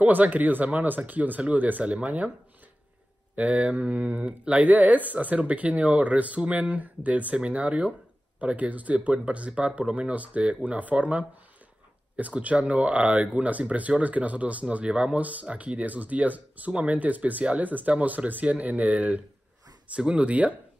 ¿Cómo están queridos hermanos? Aquí un saludo desde Alemania. Um, la idea es hacer un pequeño resumen del seminario para que ustedes puedan participar por lo menos de una forma, escuchando algunas impresiones que nosotros nos llevamos aquí de esos días sumamente especiales. Estamos recién en el segundo día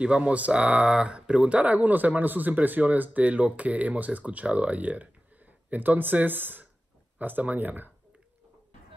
y vamos a preguntar a algunos hermanos sus impresiones de lo que hemos escuchado ayer. Entonces, hasta mañana.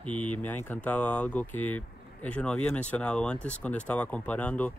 Y me ha encantado algo que yo no había mencionado antes cuando estaba comparando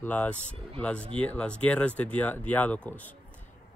las, las, las guerras de diádocos.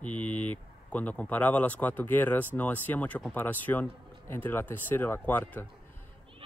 Y cuando comparaba las cuatro guerras no hacía mucha comparación entre la tercera y la cuarta.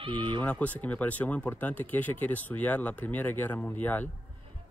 Y una cosa que me pareció muy importante es que ella quiere estudiar la Primera Guerra Mundial.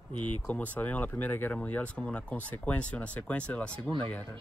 Y como sabemos, la Primera Guerra Mundial es como una consecuencia, una secuencia de la Segunda Guerra.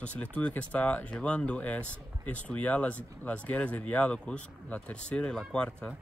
Entonces el estudio que está llevando es estudiar las, las guerras de Diádocos, la tercera y la cuarta,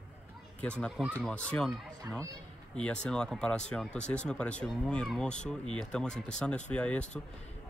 que es una continuación, ¿no? Y haciendo la comparación. Entonces eso me pareció muy hermoso y estamos empezando a estudiar esto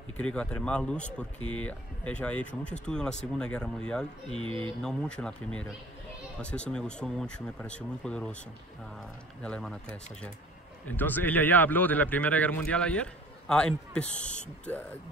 y creo que va a tener más luz porque ella ha hecho mucho estudio en la Segunda Guerra Mundial y no mucho en la Primera. Entonces eso me gustó mucho, me pareció muy poderoso uh, de la hermana Tessa ayer. Entonces ella ya habló de la Primera Guerra Mundial ayer? Ah,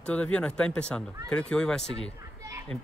todavía no está empezando, creo que hoy va a seguir.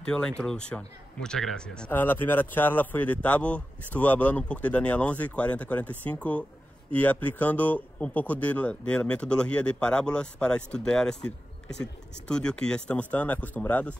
Dio la introducción. Muchas gracias. Ah, la primera charla fue de Tabo, estuvo hablando un poco de Daniel 11, 40-45 y aplicando un poco de la, de la, metodología de parábolas para estudiar este, esse estudio que já estamos tão acostumados.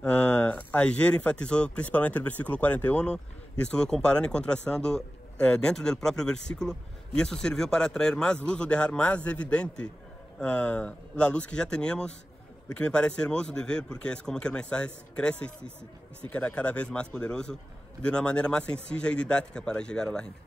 Uh, ayer enfatizou principalmente o versículo 41 e estuve comparando e contrastando uh, dentro do próprio versículo e isso serviu para atrair mais luz ou deixar mais evidente uh, a luz que já tínhamos o que me parece hermoso de ver, porque é como que a mensagem cresce e se, e se queda cada vez mais poderoso de uma maneira mais sencilla e didática para chegar a la gente.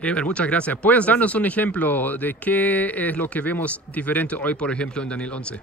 Ever, muchas gracias. ¿Puedes darnos un ejemplo de qué es lo que vemos diferente hoy, por ejemplo, en Daniel 11?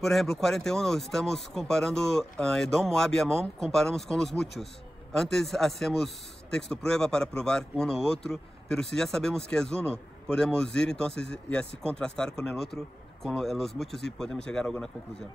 Por ejemplo, 41, estamos comparando uh, Edom, Moab y Amón, comparamos con los muchos. Antes hacíamos texto prueba para probar uno u otro, pero si ya sabemos que es uno, podemos ir entonces y así contrastar con el otro com os muitos e podemos chegar a alguma conclusão.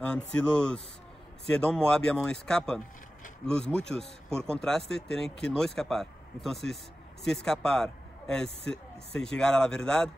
Um, se los se Edom, Moab e Amon escapam, os muitos, por contraste, têm que não escapar. Então, se, se escapar é se, se chegar à verdade,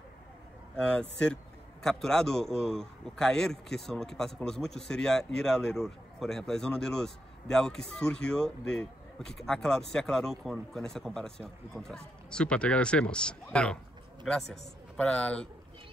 uh, ser capturado ou, ou cair, que são o que passa com os muitos, seria ir ao erro. Por exemplo, é um de, los, de algo que surgiu de o que aclarou, se aclarou com, com essa comparação e contraste. Super, te agradecemos. Claro. Gracias. Para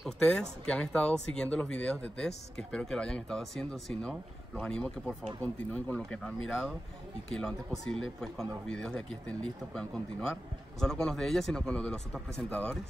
ustedes que han estado siguiendo los videos de test, que espero que lo hayan estado haciendo, si no, los animo a que por favor continúen con lo que no han mirado y que lo antes posible, pues cuando los videos de aquí estén listos, puedan continuar, no solo con los de ella, sino con los de los otros presentadores,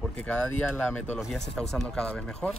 porque cada día la metodología se está usando cada vez mejor.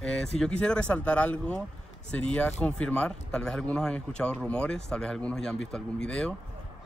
Eh, si yo quisiera resaltar algo, sería confirmar, tal vez algunos han escuchado rumores, tal vez algunos ya han visto algún video,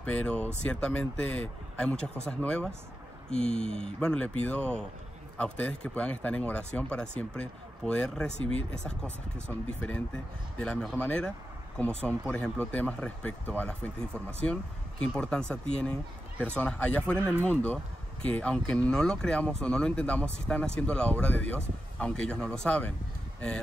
pero ciertamente hay muchas cosas nuevas y bueno, le pido a ustedes que puedan estar en oración para siempre poder recibir esas cosas que son diferentes de la mejor manera, como son por ejemplo temas respecto a las fuentes de información, qué importancia tienen personas allá afuera en el mundo que aunque no lo creamos o no lo entendamos, sí están haciendo la obra de Dios, aunque ellos no lo saben. Eh,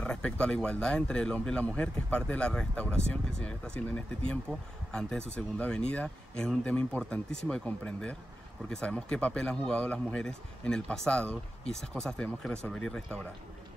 respecto a la igualdad entre el hombre y la mujer, que es parte de la restauración que el Señor está haciendo en este tiempo antes de su segunda venida, es un tema importantísimo de comprender porque sabemos qué papel han jugado las mujeres en el pasado y esas cosas tenemos que resolver y restaurar.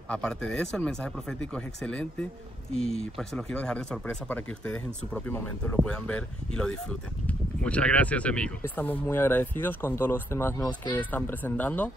Aparte de eso, el mensaje profético es excelente y pues se los quiero dejar de sorpresa para que ustedes en su propio momento lo puedan ver y lo disfruten. Muchas gracias, amigo. Estamos muy agradecidos con todos los temas nuevos que están presentando.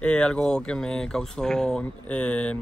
Eh, algo que me causó eh,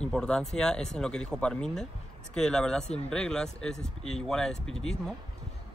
importancia es en lo que dijo Parminde, es que la verdad sin reglas es igual a espiritismo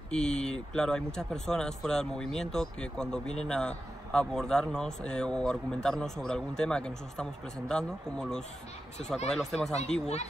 y claro, hay muchas personas fuera del movimiento que cuando vienen a abordarnos eh, o argumentarnos sobre algún tema que nosotros estamos presentando, como los, si os acordáis, los temas antiguos,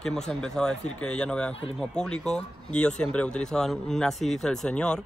que hemos empezado a decir que ya no había evangelismo público, y ellos siempre utilizaban un así dice el Señor,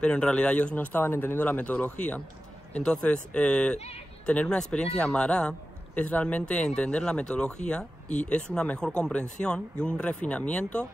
pero en realidad ellos no estaban entendiendo la metodología. Entonces, eh, tener una experiencia Mará es realmente entender la metodología y es una mejor comprensión y un refinamiento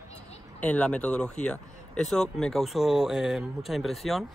en la metodología. Eso me causó eh, mucha impresión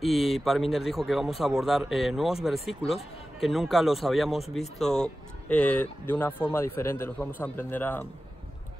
y Parminder dijo que vamos a abordar eh, nuevos versículos que nunca los habíamos visto eh, de una forma diferente, los vamos a aprender a,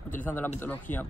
utilizando la metodología.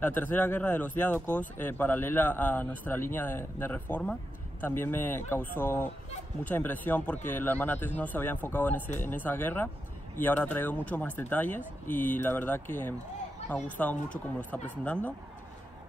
La tercera guerra de los diádocos, paralela a nuestra línea de, reforma, también me causó mucha impresión porque la hermana Tess no se había enfocado en, ese, en esa guerra y ahora ha traído muchos más detalles y la verdad que me ha gustado mucho cómo lo está presentando.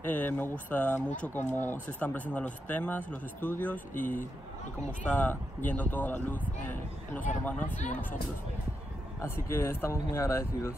Eh, me gusta mucho cómo se están presentando los temas, los estudios y, y cómo está viendo toda la luz eh, en los hermanos y en nosotros. Así que estamos muy agradecidos.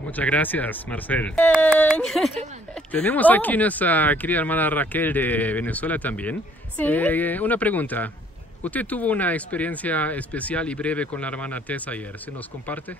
Muchas gracias, Marcel. Tenemos Oh. aquí nuestra querida hermana Raquel de Venezuela también. Sí. Eh, una pregunta. Usted tuvo una experiencia especial y breve con la hermana Tess ayer. ¿Se nos comparte?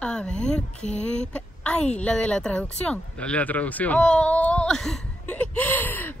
A ver, ¿qué? ¡Ay! La de la traducción. Dale la traducción. Oh.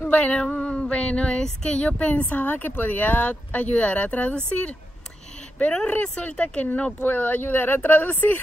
bueno, bueno, es que yo pensaba que podía ayudar a traducir, pero resulta que no puedo ayudar a traducir.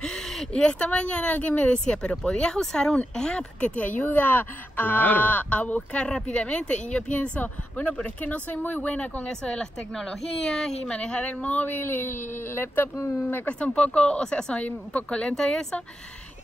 Y esta mañana alguien me decía, pero podías usar un app que te ayuda a, a, buscar rápidamente. Y yo pienso, bueno, pero es que no soy muy buena con eso de las tecnologías y manejar el móvil y el laptop me cuesta un poco, o sea, soy un poco lenta y eso.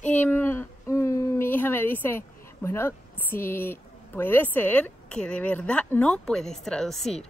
Y mm, mi hija me dice, bueno, si puede ser que de verdad no puedes traducir.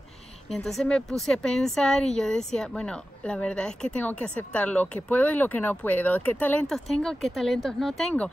Y entonces me puse a pensar y yo decía, bueno, la verdad es que tengo que aceptar lo que puedo y lo que no puedo, qué talentos tengo qué talentos no tengo.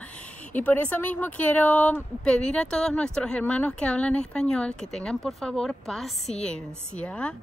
Y por eso mismo quiero pedir a todos nuestros hermanos que hablan español que tengan por favor paciencia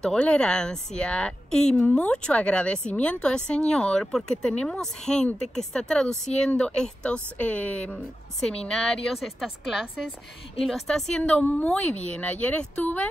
tolerancia y mucho agradecimiento al Señor porque tenemos gente que está traduciendo estos eh, seminarios, estas clases y lo está haciendo muy bien. Ayer estuve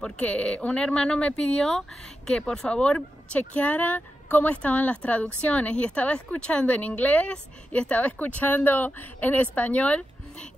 porque un hermano me pidió que por favor chequeara cómo estaban las traducciones y estaba escuchando en inglés y estaba escuchando en español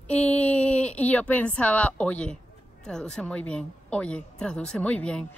y, y yo pensaba, oye, traduce muy bien, oye, traduce muy bien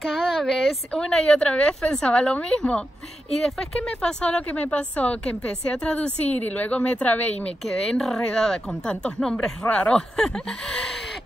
cada vez, una y otra vez pensaba lo mismo. Y después que me pasó lo que me pasó, que empecé a traducir y luego me trabé y me quedé enredada con tantos nombres raros,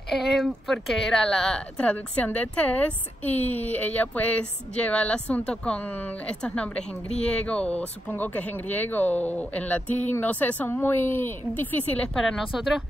eh, porque era la traducción de Tess y ella pues lleva el asunto con estos nombres en griego, o supongo que es en griego o en latín, no sé, son muy difíciles para nosotros.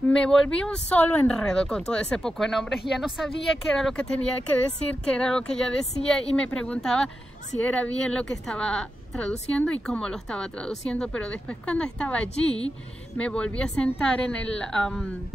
Me volví un solo enredo con todo ese poco de nombres, ya no sabía qué era lo que tenía que decir, qué era lo que ella decía y me preguntaba si era bien lo que estaba traduciendo y cómo lo estaba traduciendo, pero después cuando estaba allí me volví a sentar en el, um,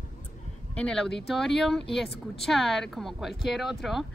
en el auditorium y escuchar como cualquier otro.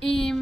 Y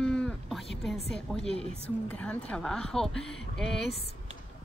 oye pensé, oye es un gran trabajo, es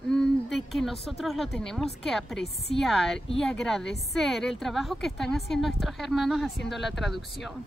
de que nosotros lo tenemos que apreciar y agradecer el trabajo que están haciendo nuestros hermanos haciendo la traducción,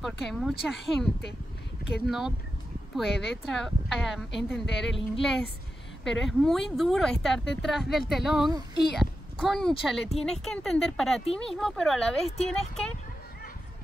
porque hay mucha gente que no puede um, entender el inglés, pero es muy duro estar detrás del telón y concha, le tienes que entender para ti mismo, pero a la vez tienes que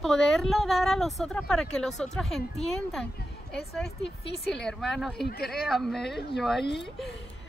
poderlo dar a los otros para que los otros entiendan. Eso es difícil, hermanos, y créanme, yo ahí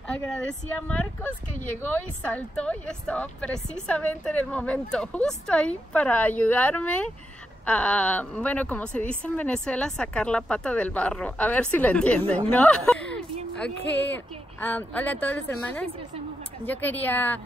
agradecí a Marcos que llegó y saltó y estaba precisamente en el momento justo ahí para ayudarme a, bueno, como se dice en Venezuela, sacar la pata del barro. A ver si lo entienden, ¿no? Ok, um, hola a todos los hermanos. Yo quería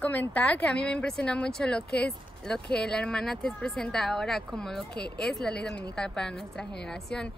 comentar que a mí me impresiona mucho lo que es lo que la hermana Tess presenta ahora como lo que es la ley dominical para nuestra generación.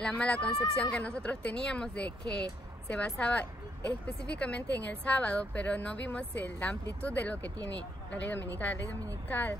La mala concepción que nosotros teníamos de que se basaba específicamente en el sábado, pero no vimos la amplitud de lo que tiene la ley dominical. La ley dominical,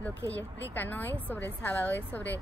lo que ella explica, no es sobre el sábado, es sobre,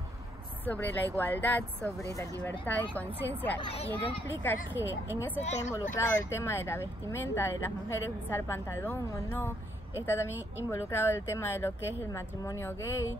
sobre la igualdad, sobre la libertad de conciencia. Y ella explica que en eso está involucrado el tema de la vestimenta, de las mujeres usar pantalón o no. Está también involucrado el tema de lo que es el matrimonio gay.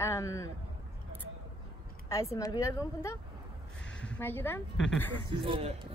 Um, ay, ¿Se me olvidó algún punto? ¿Me ayudan?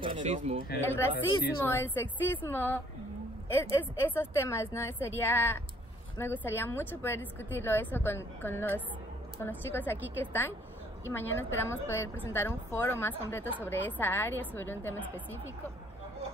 racismo. El racismo, el sexismo, es, es, esos temas, ¿no? Sería, me gustaría mucho poder discutirlo eso con, con, los, con los chicos aquí que están y mañana esperamos poder presentar un foro más completo sobre esa área, sobre un tema específico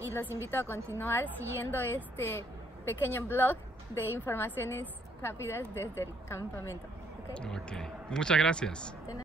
y los invito a continuar siguiendo este pequeño blog de informaciones rápidas desde el campamento. ¿okay? ok, muchas gracias.